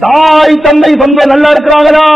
தாய் தந்தை சொந்தம் நல்லா இருக்கிறாங்களா?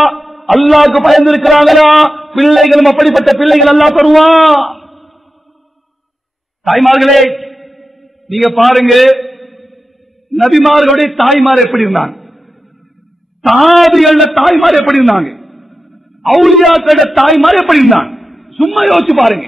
அல்லாக்கு பயந்து இருக்கிறாங்களா பிள்ளைகளும் அப்படிப்பட்ட பிள்ளைகள் அல்லாஹ் தருவான் தாய்மார்களே நீங்க பாருங்க நபிமார்களுடைய தாய்மார் எப்படி இருந்தாங்க? தாதிகள தாய்மார் எப்படி இருந்தாங்க? அவுளியாக்கள தாய்மார் எப்படி இருந்தாங்க? சும்மா யோசிச்சு பாருங்க.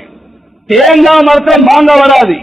தேங்காய் மரத்துல மாங்காய் வராது.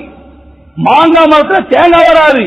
மாங்காய் மரத்துல தேங்காய் வராது.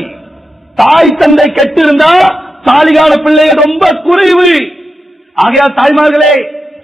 தாய் தந்தை கெட்டு இருந்தா தாலிகால பிள்ளை ரொம்ப குறைவு. ஆகையால் தாய்மார்களே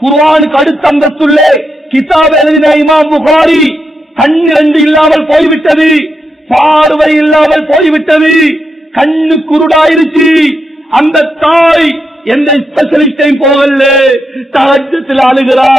குர்வானுக்கு அடுத்த அந்தஸ்துள்ளே கிதாப் எழுதின இமாம் புகாரி கண் ரெண்டு இல்லாமல் போய்விட்டது. பார்வை இல்லாமல் போய்விட்டது. கண்ணு குருடாயிருச்சு. அந்த தாய் எந்த ஸ்பெஷலிஸ்டையும் போகல தகஜத்தில் அழுகிறா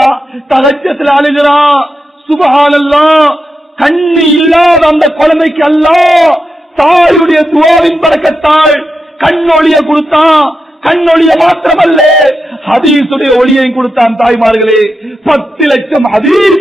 தகஜத்தில் அழுகிறா சுபஹானல்லா கண்ணு இல்லாத அந்த குழந்தைக்கு அல்ல தாயுடைய துவாவின் பறக்கத்தாள் கண்ணொழிய கொடுத்தான். கண்ணொழிய மாத்திரமல்ல. ஹதீசுடைய ஒளியையும் கொடுத்தான் தாய்மார்களே. பத்து லட்சம் ஹதீஸ்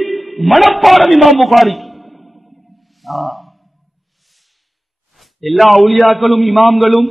மனப்பாடம் இமாம் புகாரி. எல்லா ஒளியாக்களும் இமாம்களும்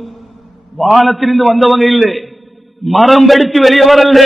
வானத்திலிருந்து வந்தவங்க இல்ல. மரம் வெடிச்சு வெளியே வரல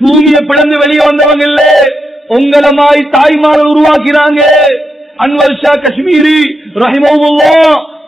பூமியை பிளந்து வெளியே வந்தவங்க இல்ல. உங்களமாய் தாய்மாரை உருவாக்கினாங்க. அன்வர் ஷா காஷ்மீரி ரஹிமவுல்லா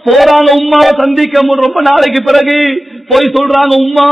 போறாங்க உம்மாவை சந்திக்க ரொம்ப நாளைக்கு பிறகு. போய் சொல்றாங்க உம்மா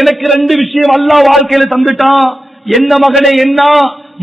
எனக்கு ரெண்டு விஷயம் அல்லா வாழ்க்கையில தந்துட்டான். என்ன மகனே என்ன?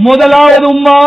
முதலாவது உம்மா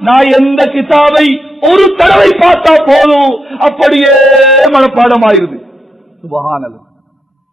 நான் எந்த கிதாபை ஒரு தடவை பார்த்தா போதும். அப்படியே மனப்பாடம் ஆயிருது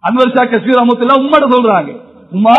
அன்வர் ஷா கஸ்மீர் அமத்துல உம்மாட சொல்றாங்க உம்மா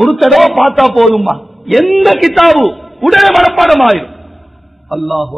ஒரு தடவை பார்த்தா போதும்மா எந்த கிதாபு? உடனே மனப்பாடம் ஆயிரும் அல்லாஹ்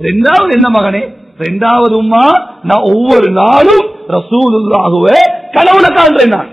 ரெண்டாவது என்ன மகனே? ரெண்டாவது உம்மா நான் ஒவ்வொரு நாளும் ரசூலுல்லாஹுவே கனவுல காண்றேன் நான்.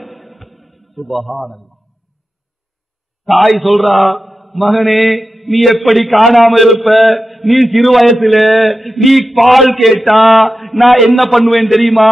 தாய் சொல்றா மகனே நீ எப்படி காணாம இருப்ப? நீ சிறு வயசுல நீ பால் கேட்டா நான் என்ன பண்ணுவேன் தெரியுமா?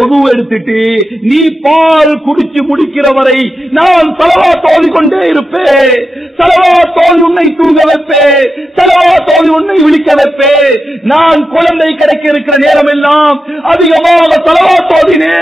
ஒது எடுத்துட்டு நீ பால் குடிச்சு முடிக்கிற வரை நான் செலவா தோதி கொண்டே இருப்பேன். செலவா தோல் உன்னை தூங்க வைப்பேன். செலவா தோல் உன்னை விழிக்க வைப்பேன் நான் குழந்தை கிடைக்க இருக்கிற நேரம் எல்லாம் அதிகமாக தலவாத்தோதினே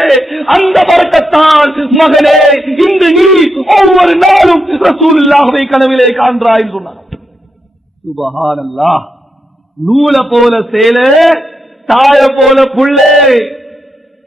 அந்த பறக்கத்தான் மகனே இன்று நீ ஒவ்வொரு நாளும் ரசூலுல்லாஹ்வை கனவிலே காண்றாய் சொன்னார். சுபஹானல்லாஹ் நூலை போல சேல தாய போல புள்ளே.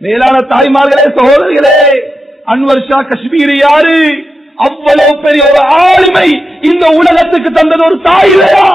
மேலான தாய்மார்களே சகோதரிகளே அன்வர் ஷா யாரு? அவ்வளவு பெரிய ஒரு ஆளுமை இந்த உலகத்துக்கு தந்தது ஒரு தாய் இல்லையா?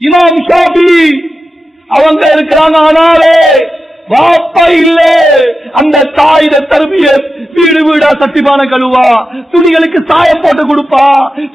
இமாம் ஷாபி அவங்க இருக்கிறாங்க ஆனாலே வாப்பா இல்ல. அந்த தாயிட தருமிய வீடு வீடா சத்திபான கழுவா. துணிகளுக்கு சாயம் போட்டு கொடுப்பா.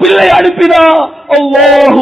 பிள்ளை அனுப்பினா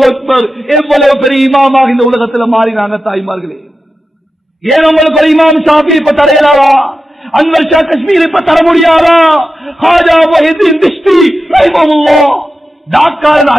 அக்பர். எவ்வளவு பெரிய இமாமாக இந்த உலகத்துல மாறினாங்க தாய்மார்களே. ஏன் உங்களுக்கு ஒரு இமாம் ஷாபி இப்ப தரையலாரா? அன்வர் ஷா காஷ்மீர் இப்ப தர முடியாதா? ஹாஜா வஹீதீன் திஷ்டி ரஹிமஹுல்லாஹ்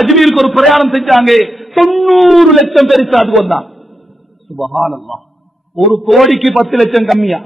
அஜ்மீருக்கு ஒரு பிரயாணம் செஞ்சாங்க. தொண்ணூறு லட்சம் பேர் இஸ்லாத்துக்கு வந்தாங்க ஒரு கோடிக்கு பத்து லட்சம் கம்மியா.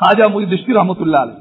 ஹாஜா முகி திருஷ்டி ரஹமத்துல்லாஹி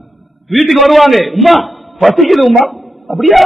வீட்டுக்கு வருவாங்க. உமா பசிக்குது உமா. அப்படியா?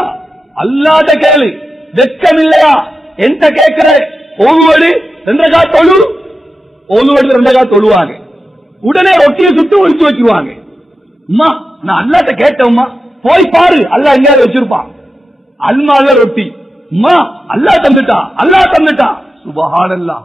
அல்லாத கேளு. வெக்கம் இல்லையா என்கிட்ட கேட்கிற? ஒவ்வொரு ரெண்டகா தொழு. ஒவ்வொரு ரெண்டகா தொழுவாங்க. உடனே ரொட்டியை சுட்டு ஒழிச்சு வச்சிருவாங்க. உமா நான் அல்லாட்ட கேட்டேம்மா போய் பாரு. அல்லா எங்கேயாவது வச்சிருப்பான். அல்மால ரொட்டி. அல்லா தந்துட்டா அல்லா தந்துட்டா. சுபஹானல்லா.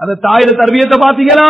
அந்த தாயில தர்பியத்தை பாத்தீங்களா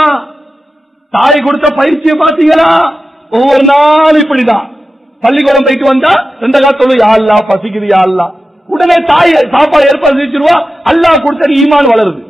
தாய் கொடுத்த பயிற்சியை பாத்தீங்களா ஒவ்வொரு நாள் இப்படிதான். பள்ளிக்கூடம் போயிட்டு வந்தா ரெண்டு காத்தோடு யாழ்லா பசிக்குது யாழ்லா உடனே தாய் சாப்பாடு ஏற்பாடு செஞ்சிருவா. அல்லாஹ் கொடுத்த ஈமான் வளருது.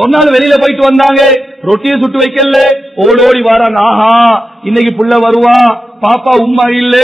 ஒரு நாள் வெளியில போயிட்டு வந்தாங்க. ரொட்டியை சுட்டு வைக்கல. ஓடோடி வராங்க ஆஹா இன்னைக்கு புள்ள வருவா. பாப்பா உம்மா இல்ல.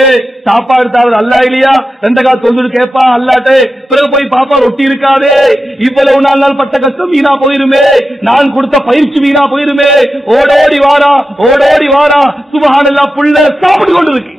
சாப்பாடு தவிர அல்லா இல்லையா? ரெண்ட கால தொழுது கேப்பா அல்லாட்டே. பிறகு போய் பாப்பா ரொட்டி இருக்காதே. இவ்வளவு நாள் நாள் பட்ட கஷ்டம் வீணா போயிருமே. நான் கொடுத்த பயிற்சி வீணா போயிருமே. ஓடோடி வாரா ஓடோடி வாரா. சுபஹானல்லா புள்ள சாப்பிட்டு கொண்டு இருக்கு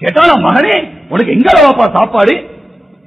கேட்டானா மகனே உனக்கு எங்க வாப்பா சாப்பாடு?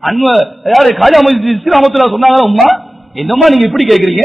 அன்வ யாரு காஜா ஸ்ரீராமத்துல சொன்னாங்க உம்மா? என்னம்மா நீங்க இப்படி கேக்குறீங்க?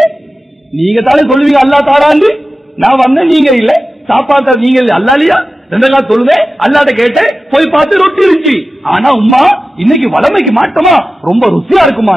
நீங்க தானே சொல்லுவீங்க அல்லா தாராண்டு நான் வந்தேன் நீங்க இல்ல. சாப்பாடு நீங்க இல்ல. அல்லா இல்லையா? ரெண்டு சொல்லுவேன் அல்லாட்ட கேட்டேன். போய் பார்த்து ரொட்டி இருந்துச்சு. ஆனா உம்மா இன்னைக்கு வளமைக்கு மாட்டோமா ரொம்ப ருசியா இருக்குமா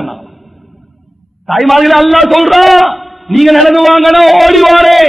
தாய்மார்கள் அல்லா சொல்றான் நீங்க நடந்து வாங்கினா ஓடிவாரே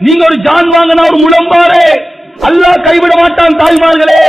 நீங்க ஒரு ஜான் வாங்கினா ஒரு முழம்பாரே அல்லாஹ் கைவிட மாட்டான் தாய்மார்களே.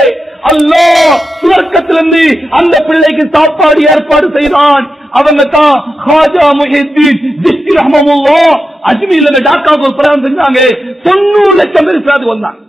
அல்லாஹ் சுவர்க்கத்திலிருந்து அந்த பிள்ளைக்கு சாப்பாடு ஏற்பாடு செய்தான். அவங்க தான் ஹாஜா முஹித்தீன் ஜிஸ்தி ரஹ்மமுல்லாஹ் அஜ்மீர்ல இருந்து டாக்காவுக்கு ஒரு பிரயாணம் செஞ்சாங்க. தொண்ணூறு லட்சம் பேர் இஸ்லாத்துக்கு வந்தாங்க.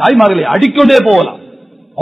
தாய்மார்களை அடிக்கொண்டே போகலாம்.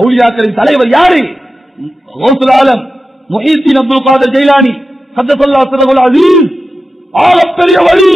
அவுலியாக்களின் தலைவர் யாரு? கௌசுல் ஆலம் முஹீத்தீன் அப்துல் காதர் ஜெயிலானி சத்தசல்லா சிறகுல் அசீஸ். ஆழப்பெரிய வழி.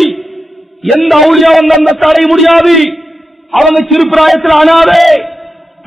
எந்த அவுளியா வந்து அந்த தடை முடியாது. அவங்க சிறு பிராயத்தில் அனாதே.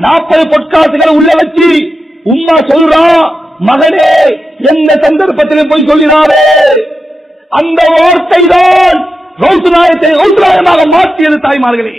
நாற்பது பொற்காசுகளை உள்ள வச்சு உம்மா சொல்றா மகனே எந்த சந்தர்ப்பத்திலும் போய் சொல்லினாரே? அந்த வார்த்தை தான் கௌசுநாயத்தை கௌசுநாயமாக மாற்றியது தாய்மார்களே.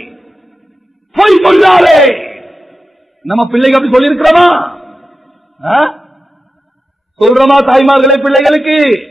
போய் சொல்லாரே நம்ம பிள்ளைகள் அப்படி சொல்லியிருக்கிறோமா? ஆ? சொல்றோமா தாய்மார்களே பிள்ளைகளுக்கு?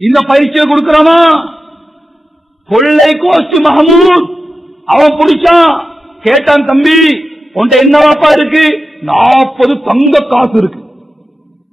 இந்த பயிற்சியை கொடுக்கிறோமா? கொள்ளை கோஷ்டி மஹமூத் அவன் பிடிச்சான். கேட்டான் தம்பி உன்ட்ட என்னவாப்பா இருக்கு? நாற்பது தங்க காசு இருக்கு.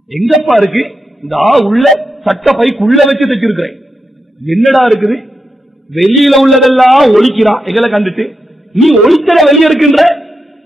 எங்கப்பா இருக்கு? இந்த உள்ள சட்ட பைக்குள்ள வச்சு தைச்சிருக்கிறேன். என்னடா இருக்குது? வெளியில உள்ளதெல்லாம் ஒழிக்கிறான் எங்களை கண்டுட்டு. நீ ஒழிக்கிற வெளியே இருக்கின்ற?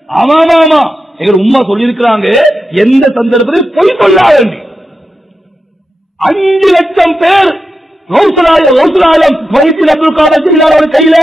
ஆமா ஆமா ஆமா எங்க உம்மா சொல்லியிருக்கிறாங்க. எந்த சந்தர்ப்பத்தில் பொய் சொல்லாதே அஞ்சு லட்சம் பேர் ரோசலாயம் ரோசலாயம் அப்துல் காதர் கையில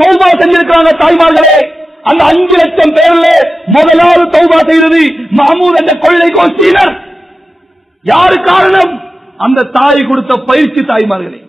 தௌபா செஞ்சிருக்கிறாங்க தாய்மார்களே. அந்த அஞ்சு லட்சம் பேர்ல முதலாவது தௌபா செய்தது மஹமூத் என்ற கொள்ளை கோஷ்டியினர். யாரு காரணம்? அந்த தாய் கொடுத்த பயிற்சி தாய்மார்களே.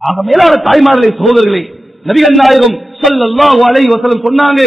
ஆக மேலான தாய்மார்களே சோதர்களே நபிகள் நாயகம் சொல்லல்லா அலை வசலம் சொன்னாங்க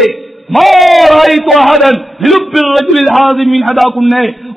மா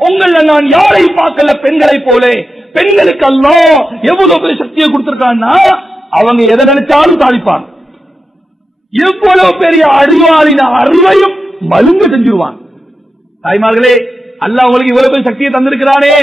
உங்கள நான் யாரை பார்க்கல பெண்களை போலே. பெண்களுக்கு அல்லாஹ் எவ்வளவு பெரிய சக்தியை கொடுத்திருக்கான்னா அவங்க எதை நினைச்சாலும் சாதிப்பாங்க எவ்வளவு பெரிய அறிவாளின அறிவையும் மலுங்க செஞ்சிருவான். தாய்மார்களே அல்ல உங்களுக்கு இவ்வளவு பெரிய சக்தியை தந்திருக்கிறானே.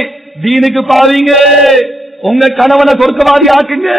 தீனுக்கு பாவீங்க உங்க கணவனை சொர்க்கவாதி ஆக்குங்க.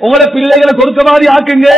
உங்களோட பிள்ளைகளை சொர்க்கவாதி ஆக்குங்க.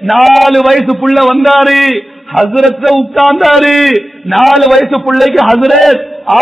நாலு வயசு புள்ள வந்தாரு. ஹசரத்ல உட்கார்ந்தாரு நாலு வயசு பிள்ளைக்கு ஹசரத். ஆ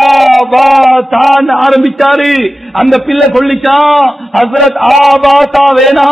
பா தான் ஆரம்பிச்சாரு. அந்த பிள்ளை சொல்லிச்சான் ஹசரத் ஆ பா தா வேணா.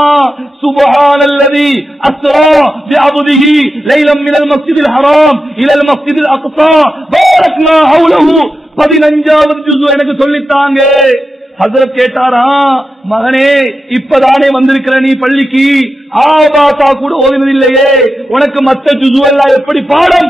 சுபஹானல்லதி அஸ்ரா பிஅபதிஹி லைலம் மினல் மஸ்ஜிதில் ஹராம் இலல் மஸ்ஜிதில் அக்ஸா. பாரக்னா ஹவுலஹு பதினஞ்சாவது ஜுசு எனக்கு சொல்லித்தாங்க. ஹசரத் கேட்டாரா மகனே இப்பதானே வந்திருக்கிற நீ பள்ளிக்கு? ஆபாசா கூட ஓதினதில்லையே. உனக்கு மத்த ஜுசு எல்லாம் எப்படி பாடம்?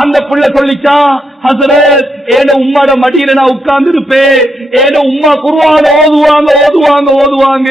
அந்த புள்ள சொல்லிச்சான் ஹசரத் ஏன உம்மாட மடியில நான் உட்கார்ந்து இருப்பேன் ஏன உம்மா குருவான ஓதுவாங்க ஓதுவாங்க ஓதுவாங்க.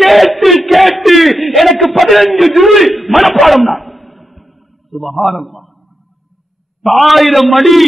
கேட்டு கேட்டு எனக்கு பதினஞ்சு ஜுரு மனப்பாடம் தான். ஆயிரம் மடி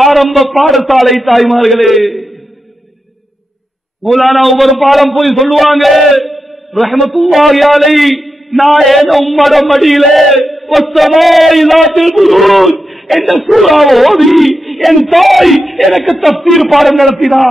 ஆரம்ப பாடசாலை தாய்மார்களே. மூலானா ஒவ்வொரு பாடம் போய் சொல்லுவாங்க ரஹமத்துல்லாஹி நான் ஏதோ உம்மட மடியில ஒத்தமாய் என்ற சூறாவை ஓதி என் தாய் எனக்கு தப்சீர் பாடம் நடத்தினா.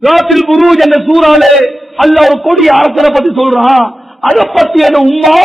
ராத்தில் புரூஜ் என்ற சூறாலே அல்ல ஒரு கொடிய அரசரை பத்தி சொல்றான் அதை பத்தி என்ன உம்மா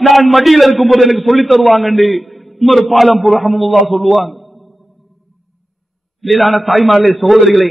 நான் மடியில இருக்கும்போது எனக்கு சொல்லி தருவாங்கன்னு இன்னொரு பாலம் புரஹமுல்லா சொல்லுவாங்க. மேலான தாய்மார்களே சோதரிகளே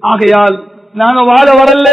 ஆகையால் நாங்க வாழ வரல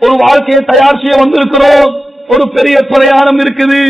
ஒரு வாழ்க்கையை தயார் செய்ய வந்திருக்கிறோம். ஒரு பெரிய பிரயாணம் இருக்குது.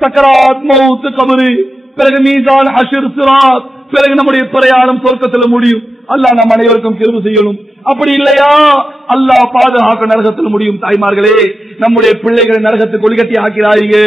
சக்கராத் மவுத்து கபரு. பிறகு மீசான் ஹஷர் சிராத். பிறகு நம்முடைய பிரயாணம் சொர்க்கத்தில் முடியும். அல்ல நம் அனைவருக்கும் கிருபை செய்யணும். அப்படி இல்லையா? அல்லாஹ் பாதுகாக்க நரகத்தில் முடியும் தாய்மார்களே. நம்முடைய பிள்ளைகளை நரகத்துக்கு ஒளிகட்டி ஆக்கிறாயிங்க.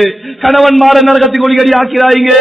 கணவன் மாற நரகத்துக்கு ஒளிகட்டி ஆக்கிறாயிங்க.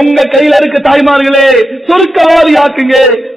உங்க கையில இருக்க தாய்மார்களே சொருக்கவாதி ஆக்குங்க.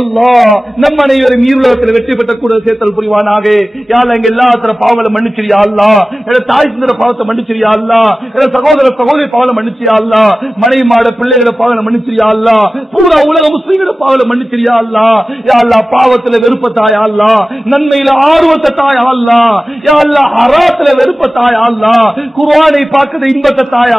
அல்லாஹ் நம்ம அனைவரும் நீர்லகத்தில் வெற்றி பெற்ற கூட சேர்த்தல் புரிவானாக. யாழ் எங்க எல்லாத்திர பாவலை மன்னிச்சிரியா அல்லா என தாய் சுந்தர பாவத்தை மன்னிச்சிரியா அல்லா என சகோதர சகோதரி பாவலை மன்னிச்சியா அல்லா மனைவி மாட பிள்ளைகளை பாவலை மன்னிச்சிரியா அல்லா பூரா உலக முஸ்லீம்கள பாவலை மன்னிச்சிரியா அல்லா யா அல்லா பாவத்துல வெறுப்பத்தாயா அல்லா நன்மையில ஆர்வம் ஆர்வத்தை தாயா அல்லா. யா அல்லா ஹராத்துல வெறுப்பத்தாயா அல்லா. குர்ஆனை பார்க்கறது இன்பத்தை தாய்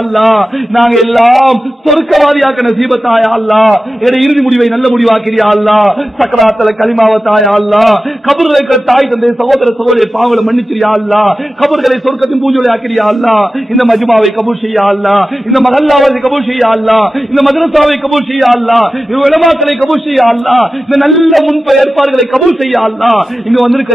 அல்லா. நாங்க எல்லாம் சொர்க்கவாதியாக்க நசீபத்தாயா அல்லா. என இறுதி முடிவை நல்ல முடிவாக்கிறியா அல்லா. சக்கராத்துல கலிமாவ தாயா அல்லா. கபர்ல இருக்கிற தாய் தந்தை சகோதர சகோதரி பாவங்களை மன்னிச்சிரியா அல்லா. கபூர்களை சொர்க்கத்தின் பூஜை ஆக்கிறியா அல்லா. இந்த மஜ்மாவை கபூர் செய்யா அல்லா. இந்த மகல்லாவை கபூர் செய்யா அல்லா. இந்த மதரசாவை கபூர் செய்யா அல்லா. இந்த உலமாக்களை கபூர் செய்யா அல்லா. இந்த நல்ல முன்ப ஏற்பாடுகளை கபூர் செய்யா அல்லா. இங்க வந்திருக்க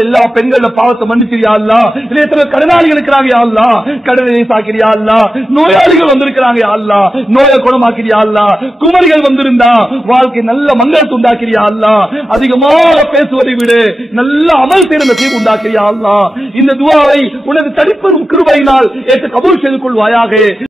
எல்லா எங்கள பாவத்தை மன்னிச்சிரியா அல்லா. இல்ல கடனாளிகள் இருக்கிறாங்க அல்லா. கடனை சாக்கிறியா அல்லா. நோயாளிகள் வந்திருக்கிறாங்க அல்லா. நோயை குணமாக்கிறியா அல்லா. குமரிகள் வந்திருந்தா வாழ்க்கை நல்ல மங்கலத்தை உண்டாக்கிறியா அல்லா. அதிகமாக பேசுவதை விட நல்ல அமல் செய்த நசீப் உண்டாக்கிறியா அல்லா. இந்த துவாவை உனது தடிப்பெரும் கிருபையினால் ஏற்று கபூல் செய்து கொள்வாயாக.